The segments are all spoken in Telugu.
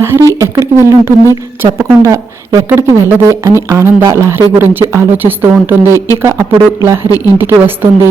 లహరి ఎక్కడికి వెళ్ళుంటుంది? చెప్పకుండా ఎక్కడికి వెళ్ళదే అని ఆనంద లహరి గురించి ఆలోచిస్తూ ఉంటుంది. ఇక అప్పుడు లహరి ఇంటికి వస్తుంది.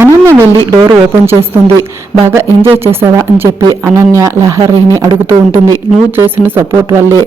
అనన్య వెళ్ళి డోర్ ఓపెన్ చేస్తుంది. బాగా ఎంజాయ్ చేసావా అని చెప్పి అనన్య లహరిని అడుగుతూ ఉంటుంది. నువ్వు చేసిన సపోర్ట్ వల్లే.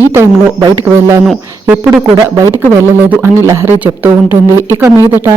ఈ టైంలో బయటకు వెళ్ళాను. ఎప్పుడు కూడా బయటకు వెళ్ళలేదు అని లహరి చెప్తూ ఉంటుంది. ఇక మీదట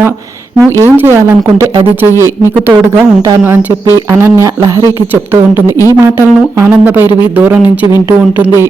నువ్వు ఏం చేయాలనుకుంటే అది చెయ్యి నీకు తోడుగా ఉంటాను అని చెప్పి అనన్య లహరికి చెప్తూ ఉంటుంది. ఈ మాటలను ఆనంద భైరవి దూరం నుంచి వింటూ ఉంటుంది.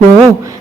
ఓ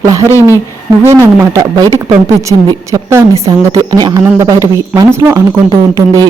లహరిని నువ్వేనమాట బయటికి పంపించింది. చెప్పా నీ సంగతి అని ఆనంద భైరవి మనసులో అనుకుంటూ ఉంటుంది.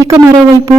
ఇక మరోవైపు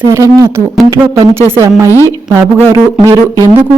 శరణ్యతో ఇంట్లో పనిచేసే అమ్మాయి బాబుగారు మీరు ఎందుకు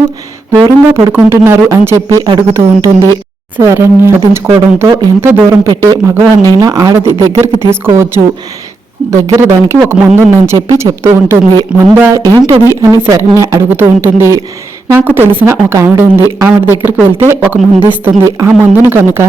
దూరంగా పడుకుంటున్నారు అని చెప్పి అడుగుతూ ఉంటుంది. శరణ్య. సాధించుకోవడంతో ఎంత దూరం పెట్టే మగవాడినైనా ఆడది దగ్గరికి తీసుకోవచ్చు. దగ్గర దానికి ఒక మందు ఉందని చెప్పి చెప్తూ ఉంటుంది. మందా ఏంటది అని శరణ్య అడుగుతూ ఉంటుంది. నాకు తెలిసిన ఒక ఆవిడ ఉంది. ఆవిడ దగ్గరికి వెళ్తే ఒక మందు ఇస్తుంది. ఆ మందును కనుక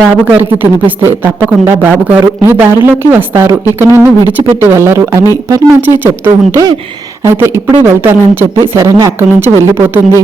బాబుగారికి తినిపిస్తే తప్పకుండా బాబుగారు మీ దారిలోకి వస్తారు. ఇక నిన్ను విడిచిపెట్టి వెళ్ళరు అని పని మంచి చెప్తూ ఉంటే అయితే ఇప్పుడే వెళ్తానని చెప్పి సరైన అక్కడి నుంచి వెళ్ళిపోతుంది.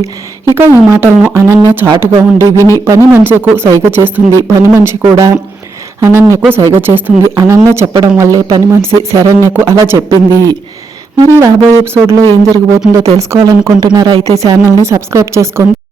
ఇక ఈ మాటలను అనన్య చాటుగా ఉండి విని పని మనిషికు సైగ చేస్తుంది. పని మనిషి కూడా అనన్యకు సైగ చేస్తుంది. అనన్య చెప్పడం వల్లే పని మనిషి శరణ్యకు అలా చెప్పింది. మరి రాబోయే ఎపిసోడ్లో ఏం జరగబోతుందో తెలుసుకోవాలనుకుంటున్నారా అయితే ఛానల్ని సబ్స్క్రైబ్ చేసుకోండి.